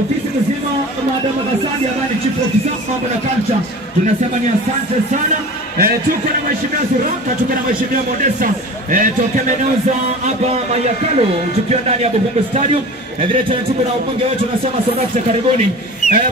ofisi mzima Madam Kasadi ambaye ni chief officer tunasema ni asante sana. Eh, tuko na mheshimiwa Zuraka, tuko na mheshimiwa Modesa eh, tokea maeneo za hapa Mayakalo, tukiwa ndani ya Buhungu Stadium. Eh, vile tena tuko na ubunge wetu tunasema Sonakta, karibuni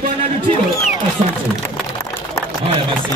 bwana Lutilo, asante. Haya basi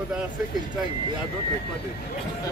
for the second time. They are not recorded.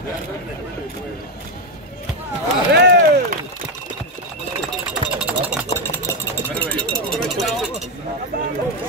They are not recorded well.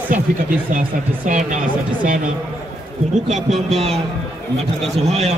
Safi kabisa, asante sana, asante sana. Kumbuka kwamba matangazo haya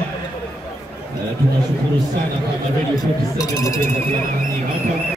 eh, tunashukuru sana kama Radio 47 kuweza kuwa hapa.